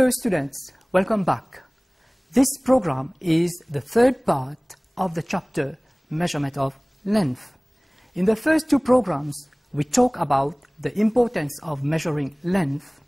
Hello students, welcome back. This program is the third part of the chapter Measurement of Length. In the first two programs, we talk about the importance of measuring length,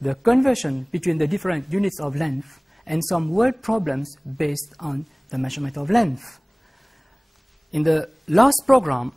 the conversion between the different units of length, and some word problems based on the measurement of length. In the last program,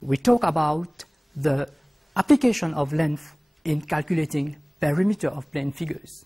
we talk about the application of length in calculating perimeter of plane figures.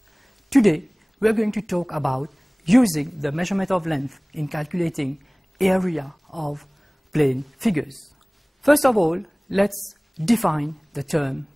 Today, we're going to talk about using the measurement of length in calculating area of plane figures. First of all, let's define the term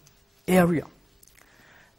area.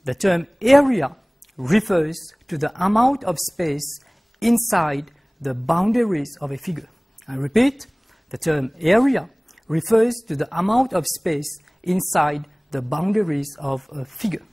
The term area refers to the amount of space inside the boundaries of a figure. I repeat, the term area refers to the amount of space inside the boundaries of a figure.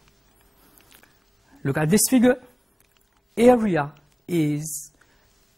Look at this figure. Area is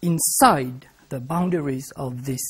inside the boundaries of this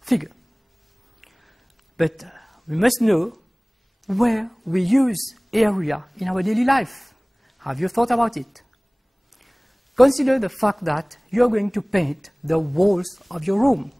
figure. But we must know where we use area in our daily life. Have you thought about it? Consider the fact that you are going to paint the walls of your room.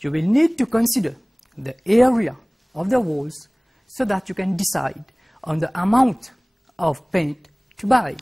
You will need to consider the area of the walls so that you can decide on the amount of paint to buy.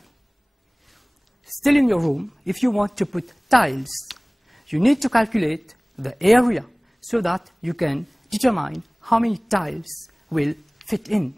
Still in your room, if you want to put tiles, you need to calculate the area so that you can determine how many tiles will fit in.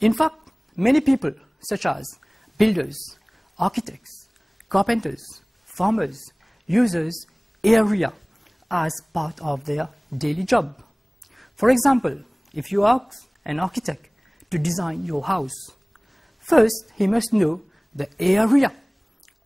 In fact, many people, such as builders, architects, carpenters, farmers, uses area as part of their daily job. For example, if you ask an architect to design your house, first he must know the area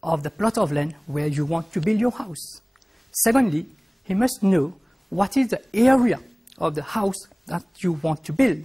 of the plot of land where you want to build your house. Secondly, he must know what is the area of the house that you want to build.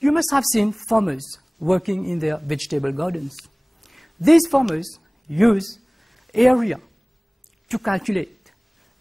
You must have seen farmers working in their vegetable gardens. These farmers use area to calculate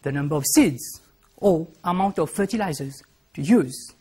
the number of seeds or amount of fertilizers to use.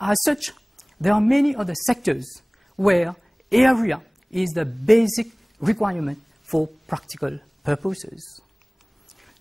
As such, there are many other sectors where area is the basic requirement for practical purposes.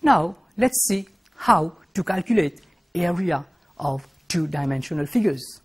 Now, let's see how to calculate area of two-dimensional figures.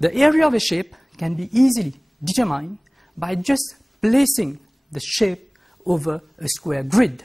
The area of a shape can be easily determined by just placing the shape over a square grid.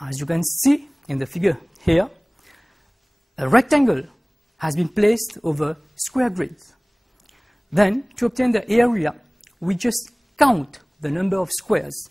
As you can see in the figure here, a rectangle has been placed over square grids. Then, to obtain the area, we just count the number of squares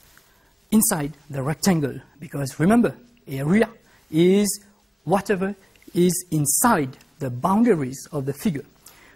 inside the rectangle because remember, area is whatever is inside the boundaries of the figure.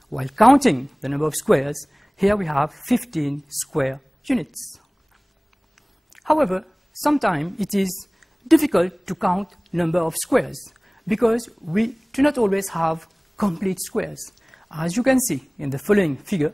While counting the number of squares, here we have 15 square units. However, sometimes it is difficult to count number of squares because we do not always have complete squares. As you can see in the following figure,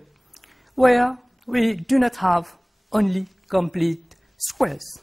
where we do not have only complete squares.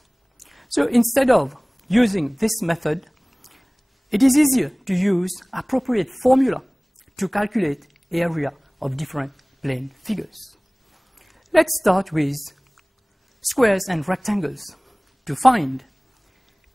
So instead of using this method, it is easier to use appropriate formula to calculate area of different plane figures. Let's start with squares and rectangles. To find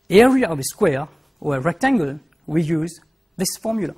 area of a square or a rectangle, we use this formula.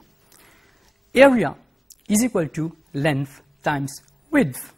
Area is equal to length times width.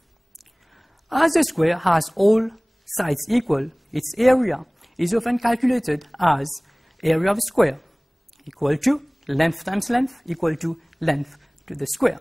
As a square has all sides equal, its area is often calculated as area of square equal to length times length equal to length to the square.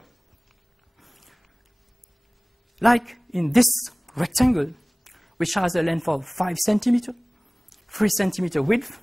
Like in this rectangle, which has a length of 5 centimeter, 3 centimeter width,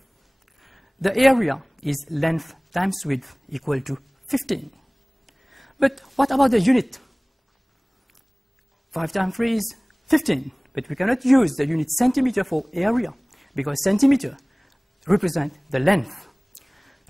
the area is length times width equal to 15. But what about the unit? 5 times 3 is 15, but we cannot use the unit centimeter for area because centimeter represent the length.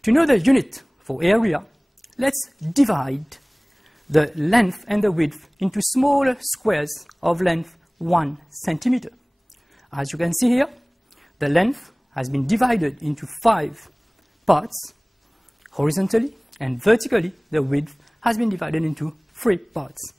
To know the unit for area, let's divide the length and the width into smaller squares of length 1 centimeter. As you can see here, the length has been divided into five parts horizontally and vertically the width has been divided into three parts.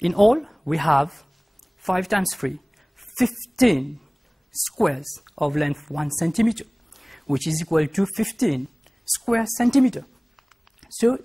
In all, we have 5 times 3, 15 squares of length 1 centimeter, which is equal to 15 square centimeter. So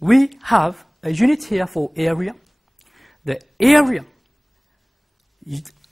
we have a unit here for area. The area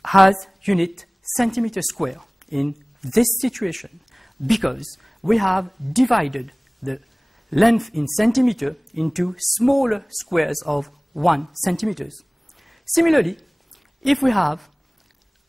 has unit centimeter square in this situation because we have divided the length in centimeter into smaller squares of 1 centimeters. Similarly, if we have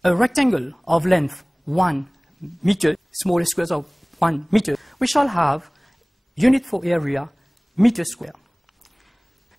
a rectangle of length 1 meter, smaller squares of 1 meter, we shall have unit for area meter square.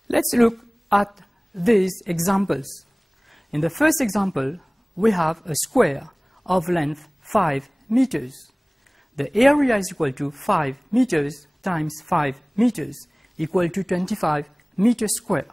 Let's look at these examples. In the first example, we have a square of length 5 meters. The area is equal to 5 meters times 5 meters equal to 25 meters square.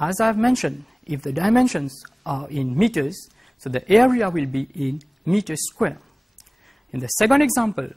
As I've mentioned, if the dimensions are in meters, so the area will be in meters square. In the second example,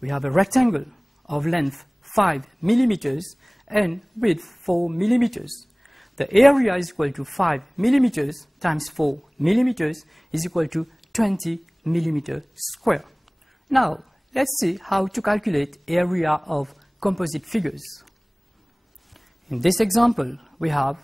we have a rectangle of length 5 millimeters and width 4 millimeters. The area is equal to 5 millimeters times 4 millimeters is equal to 20 millimeter square. Now, let's see how to calculate area of composite figures. In this example, we have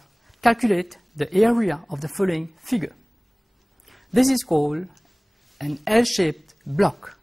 calculate the area of the following figure. This is called an L-shaped block.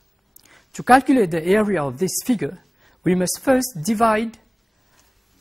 To calculate the area of this figure, we must first divide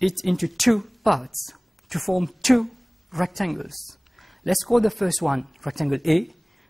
it into two parts to form two rectangles. Let's call the first one rectangle A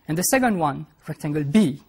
and the second one rectangle B.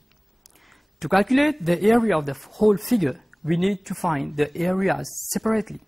To calculate the area of the whole figure, we need to find the areas separately.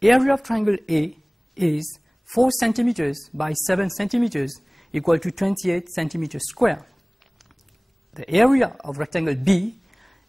Area of triangle A is 4 centimeters by 7 centimeters equal to 28 centimeters square. The area of rectangle B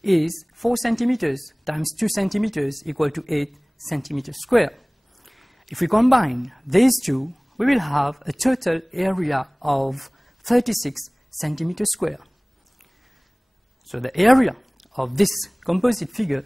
is 4 centimeters times 2 centimeters equal to 8 centimeters square. If we combine these two, we will have a total area of 36 centimeters square. So the area of this composite figure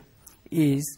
is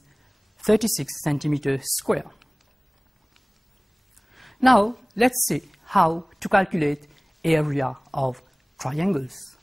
36 centimeters square. Now, let's see how to calculate area of triangles.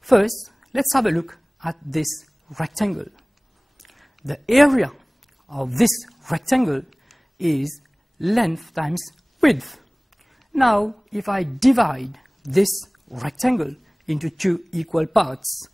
First, let's have a look at this rectangle. The area of this rectangle is length times width. Now, if I divide this rectangle into two equal parts,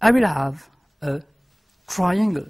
I will have a triangle.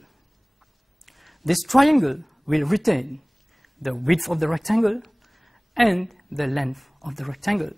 This triangle will retain the width of the rectangle and the length of the rectangle.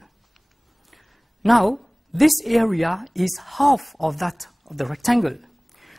Now, this area is half of that of the rectangle.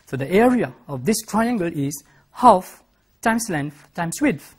So the area of this triangle is half times length times width.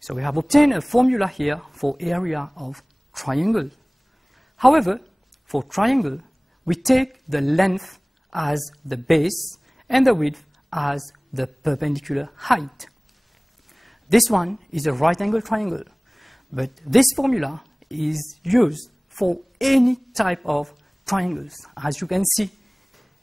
So we have obtained a formula here for area of triangle. However, for triangle, we take the length as the base and the width as the perpendicular height. This one is a right angle triangle, but this formula is used for any type of triangles. As you can see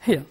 here,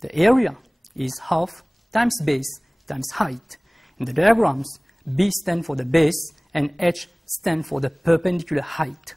the area is half times base times height. In the diagrams, B stands for the base and H stands for the perpendicular height.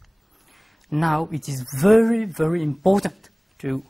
Now, it is very, very important to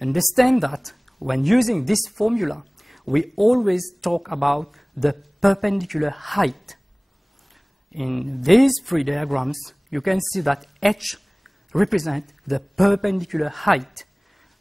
understand that when using this formula, we always talk about the perpendicular height. In these three diagrams, you can see that h represents the perpendicular height.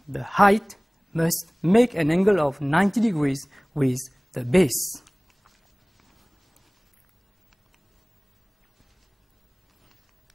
The height must make an angle of 90 degrees with the base.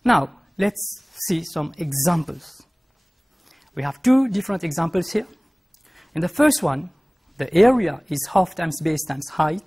Now, let's see some examples. We have two different examples here. In the first one, the area is half times base times height,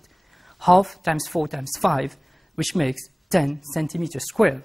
half times 4 times 5, which makes 10 centimeters square.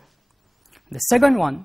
The second one,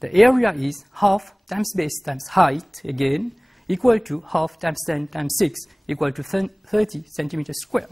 the area is half times base times height, again, equal to half times 10 times 6, equal to 30 centimeters square.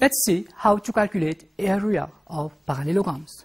Let's see how to calculate area of parallelograms.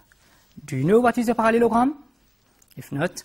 Do you know what is a parallelogram? If not,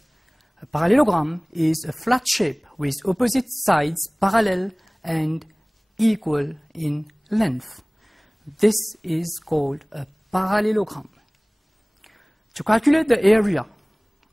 a parallelogram is a flat shape with opposite sides parallel and equal in length. This is called a parallelogram. To calculate the area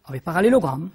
of a parallelogram,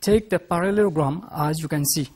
take the parallelogram as you can see.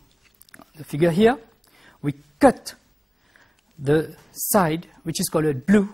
The figure here, we cut the side which is colored blue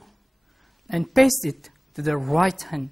and paste it to the right hand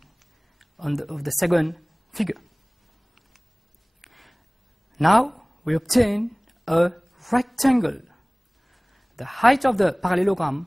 on the, of the second figure. Now we obtain a rectangle. The height of the parallelogram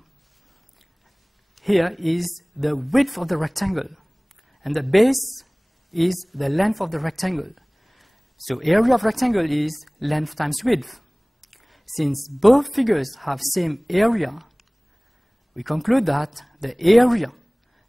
here is the width of the rectangle and the base is the length of the rectangle. So area of rectangle is length times width. Since both figures have same area, we conclude that the area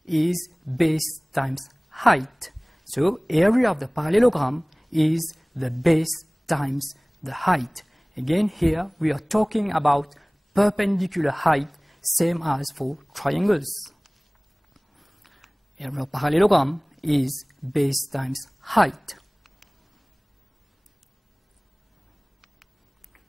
is base times height. So area of the parallelogram is the base times the height. Again, here we are talking about perpendicular height, same as for triangles. Area of parallelogram is base times height.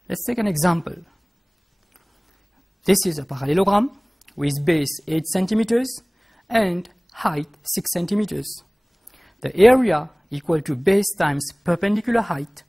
Let's take an example. This is a parallelogram with base 8 centimeters and height 6 centimeters. The area equal to base times perpendicular height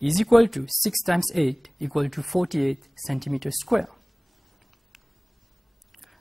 is equal to 6 times 8 equal to 48 centimeters square.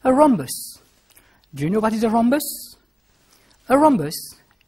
A rhombus. Do you know what is a rhombus? A rhombus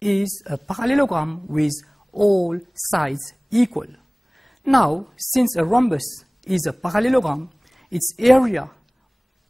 is a parallelogram with all sides equal. Now, since a rhombus is a parallelogram, its area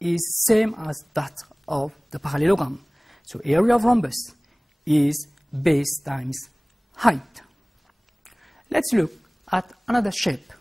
is same as that of the parallelogram. So area of rhombus is base times height. Let's look at another shape.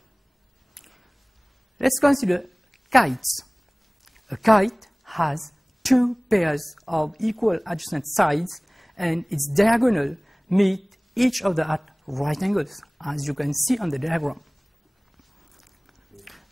Let's consider kites. A kite has two pairs of equal adjacent sides and its diagonal meet each other at right angles, as you can see on the diagram.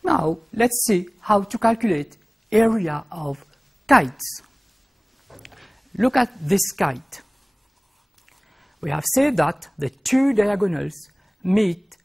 Now, let's see how to calculate area of kites. Look at this kite. We have said that the two diagonals meet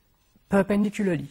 perpendicularly.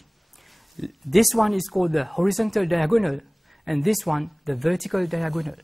This one is called the horizontal diagonal and this one the vertical diagonal.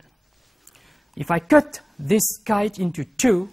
If I cut this kite into two,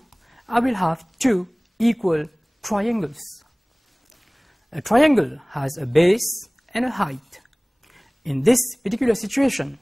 I will have two equal triangles. A triangle has a base and a height. In this particular situation,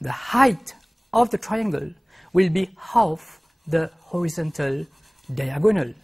the height of the triangle will be half the horizontal diagonal.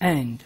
And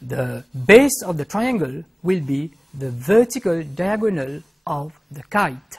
the base of the triangle will be the vertical diagonal of the kite.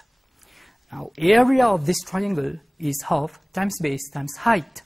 Now, area of this triangle is half times base times height.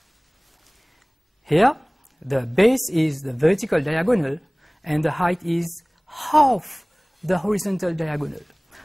Here, the base is the vertical diagonal and the height is half the horizontal diagonal.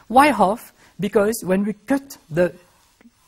Why half? Because when we cut the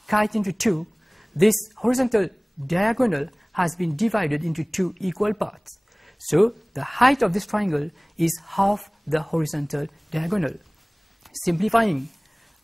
kite into two, this horizontal diagonal has been divided into two equal parts. So the height of this triangle is half the horizontal diagonal. Simplifying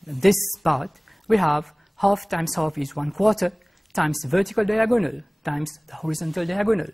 this part, we have half times half is one quarter times vertical diagonal times the horizontal diagonal.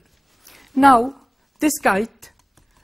Now, this kite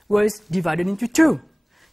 was divided into two.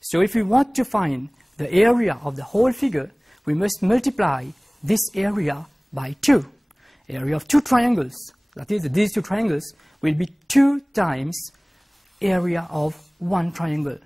So if we want to find the area of the whole figure, we must multiply this area by 2. Area of two triangles, that is, these two triangles, will be 2 times area of one triangle.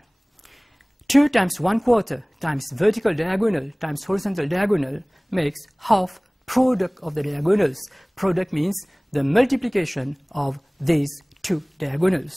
2 times 1 quarter times vertical diagonal times horizontal diagonal makes half product of the diagonals. Product means the multiplication of these two diagonals.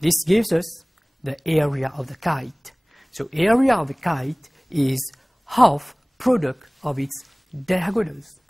This gives us the area of the kite. So area of the kite is half product of its diagonals.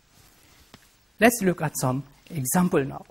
Let's look at some example now.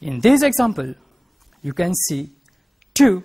In this example, you can see two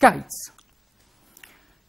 kites.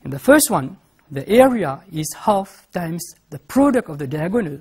In the first one, the area is half times the product of the diagonal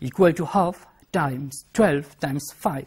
equal to half times 12 times 5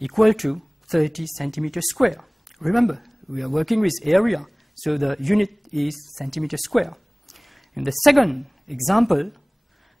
equal to 30 centimeters square. Remember, we are working with area, so the unit is centimeter square. In the second example,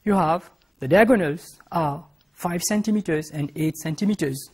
you have the diagonals are 5 centimeters and 8 centimeters.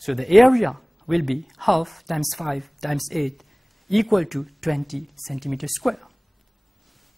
So the area will be half times 5 times 8 equal to 20 centimeters square.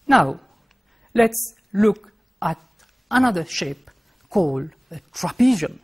Now, let's look at another shape called a trapezium.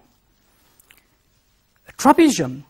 A trapezium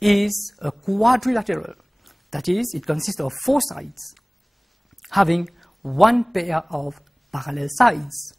is a quadrilateral, that is, it consists of four sides having one pair of parallel sides.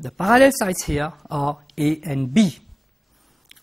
The parallel sides here are A and B,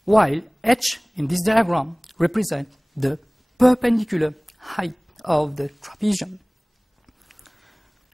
while H in this diagram represents the perpendicular height of the trapezium.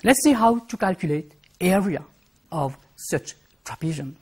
Let's see how to calculate area of such trapezium.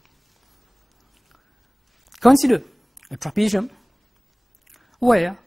Consider a trapezium where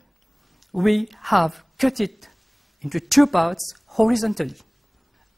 we have cut it into two parts horizontally.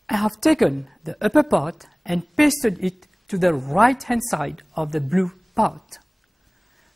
I have taken the upper part and pasted it to the right hand side of the blue part.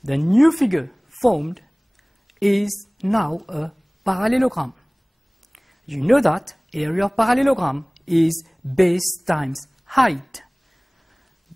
The new figure formed is now a parallelogram. You know that area of parallelogram is base times height.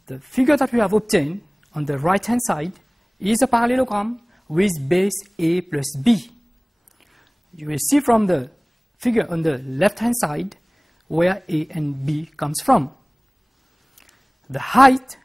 The figure that we have obtained on the right hand side is a parallelogram with base A plus B. You will see from the figure on the left hand side where A and B comes from. The height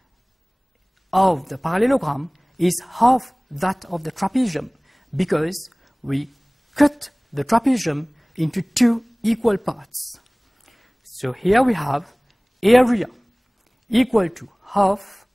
of the parallelogram is half that of the trapezium because we cut the trapezium into two equal parts. So here we have area equal to half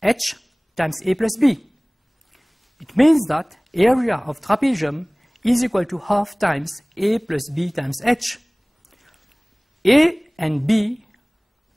h times a plus b. It means that area of trapezium is equal to half times a plus b times h. A and b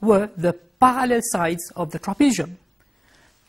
were the parallel sides of the trapezium.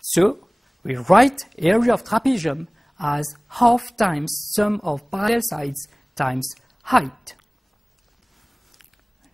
So we write area of trapezium as half times sum of parallel sides times height.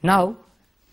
Now,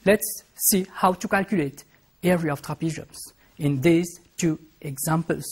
let's see how to calculate area of trapeziums in these two examples.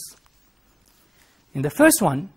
In the first one,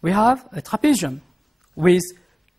we have a trapezium with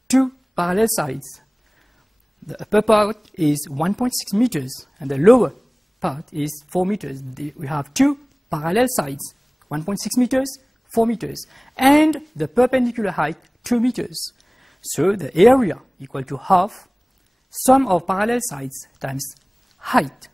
two parallel sides. The upper part is 1.6 meters and the lower part is 4 meters. We have two parallel sides, 1.6 meters, 4 meters, and the perpendicular height 2 meters. So the area equal to half sum of parallel sides times height.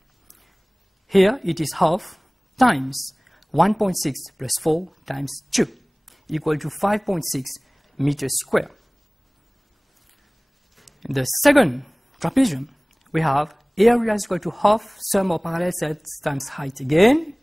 Here it is half times 1.6 plus 4 times 2 equal to 5.6 meters square. The second trapezium, we have area is equal to half sum of parallel sides times height again.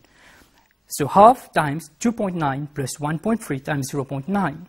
So half times 2.9 plus 1.3 times 0.9.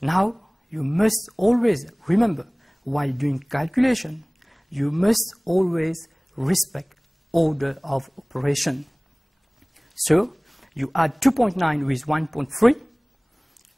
Now you must always remember while doing calculation, you must always respect order of operation. So you add 2.9 with 1.3,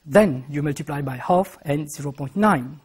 then you multiply by half and 0.9.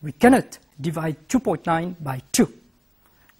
We cannot divide 2.9 by 2.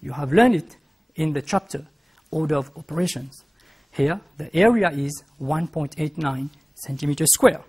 You have learned it in the chapter order of operations. Here, the area is 1.89 centimeters square.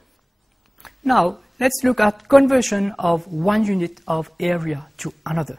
Now, let's look at conversion of one unit of area to another.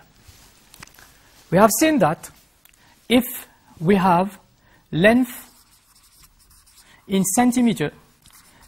We have seen that if we have length in centimeter,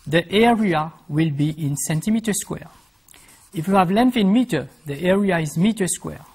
the area will be in centimeter square. If you have length in meter, the area is meter square.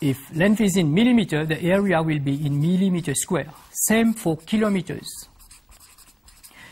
If length is in millimeter, the area will be in millimeter square. Same for kilometers.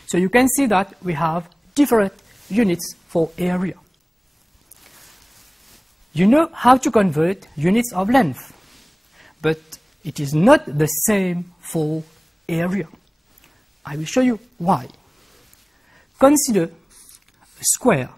So you can see that we have different units for area. You know how to convert units of length, but it is not the same for area. I will show you why. Consider a square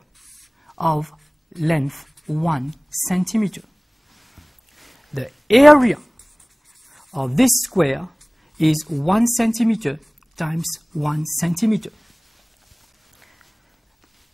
of length 1 centimeter. The area of this square is 1 centimeter times 1 centimeter.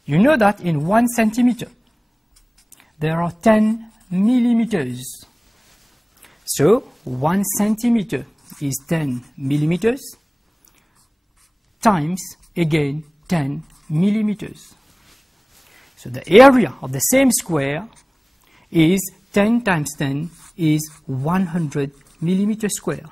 You know that in 1 centimeter there are 10 millimeters. So 1 centimeter is 10 millimeters times again 10 millimeters. So the area of the same square is 10 times 10 is 100 millimeter square.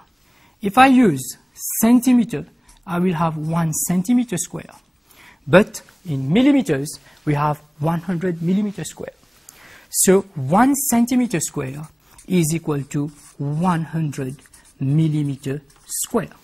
If I use centimeter, I will have 1 centimeter square. But in millimeters, we have 100 millimeter square. So 1 centimeter square is equal to 100 millimeter square.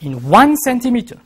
In one centimeter,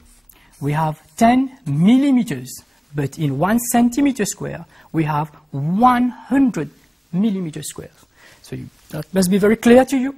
we have 10 millimeters, but in one centimeter square, we have 100 millimeter squares. So you, that must be very clear to you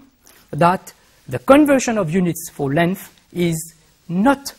that the conversion of units for length is not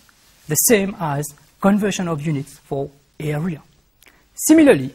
the same as conversion of units for area. Similarly,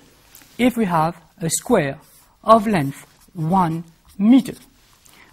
if we have a square of length 1 meter,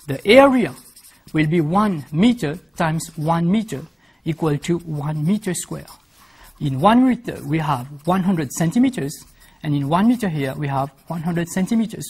the area will be 1 meter times 1 meter equal to 1 meter square. In 1 meter we have 100 centimeters and in 1 meter here we have 100 centimeters.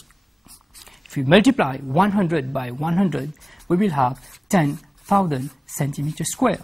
If we multiply 100 by 100 we will have 10,000 centimeters square.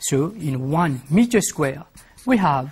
So in 1 meter square we have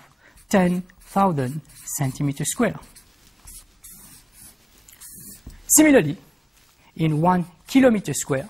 10,000 centimeters square. Similarly, in 1 kilometer square,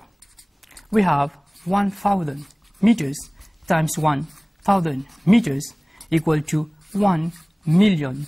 we have 1,000 meters times 1,000 meters equal to 1 million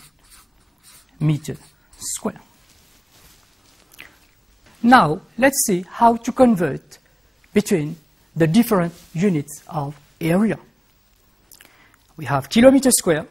meter square. Now, let's see how to convert between the different units of area. We have kilometer square.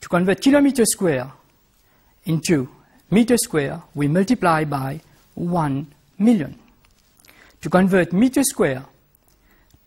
To convert kilometer square into meter square, we multiply by 1 million. To convert meter square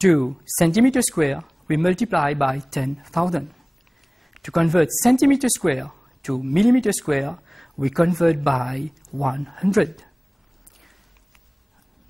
to centimeter square, we multiply by 10,000. To convert centimeter square to millimeter square, we convert by 100.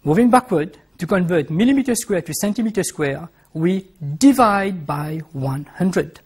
Moving backward, to convert millimeter square to centimeter square, we divide by 100.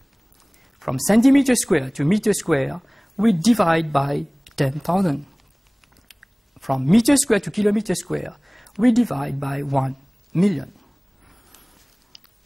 From centimeter square to meter square, we divide by 10,000. From meter square to kilometer square, we divide by 1 million.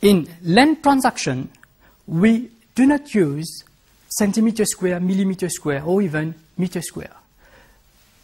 In land transaction, we do not use centimeter square, millimeter square, or even meter square.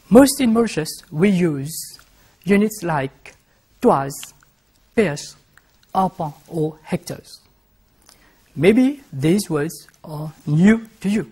Most in Mauritius, we use units like toises, perches, arpents, or hectares. Maybe these words are new to you.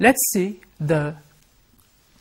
Let's see the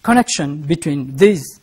connection between these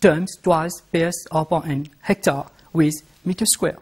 terms, toise, perches, arpent, and hectare, with meter square.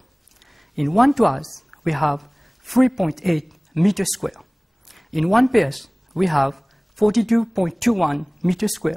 In one toise, we have 3.8 meter square. In one perches, we have 42.21 meter square.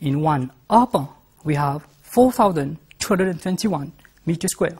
In one arpent, we have 4,221 meter square.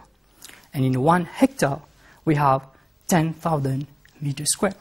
And in one hectare, we have 10,000 meter square.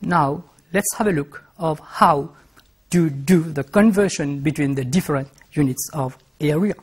Now, let's have a look of how to do the conversion between the different units of area.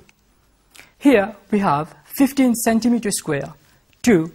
Here we have 15 centimeter square to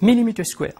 millimeter square.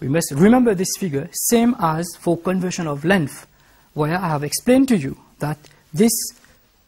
We must remember this figure same as for conversion of length, where I have explained to you that this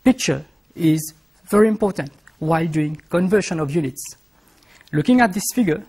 picture is very important while doing conversion of units. Looking at this figure,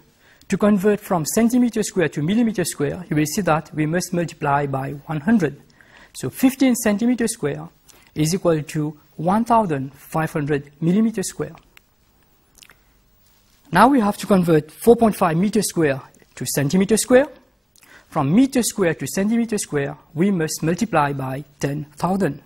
to convert from centimeter square to millimeter square, you will see that we must multiply by 100. So 15 centimeter square is equal to 1,500 millimeter square. Now we have to convert 4.5 meter square to centimeter square. From meter square to centimeter square, we must multiply by 10,000.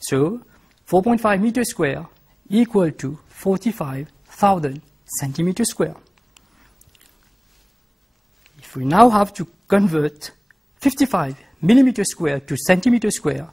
So 4.5 meter square equal to 45,000 centimeter square. If we now have to convert 55 millimeter square to centimeter square,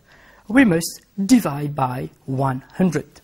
we must divide by 100.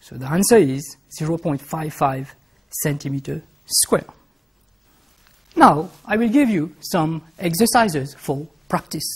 So the answer is 0.55 centimeter square. Now, I will give you some exercises for practice.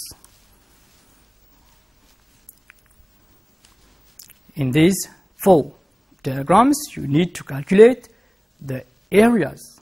In these four diagrams, you need to calculate the areas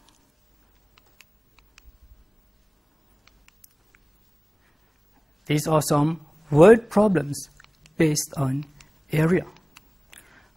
These are some word problems based on area.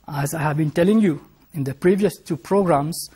As I have been telling you in the previous two programs,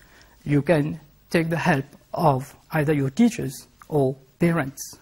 you can take the help of either your teachers or parents.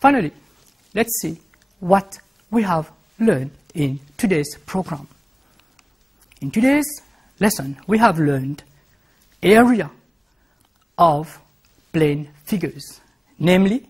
Finally, let's see what we have learned in today's program. In today's lesson, we have learned area of plane figures namely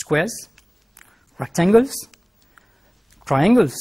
squares, rectangles, triangles,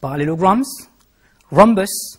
parallelograms, rhombus,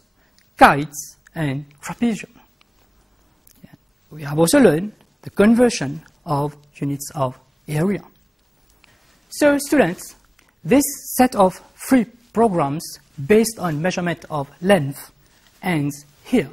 kites, and trapezium. We have also learned the conversion of units of area. So students, this set of three programs based on measurement of length ends here.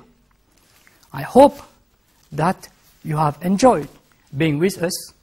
I hope that you have enjoyed being with us.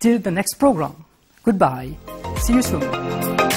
Till the next program, goodbye. See you soon.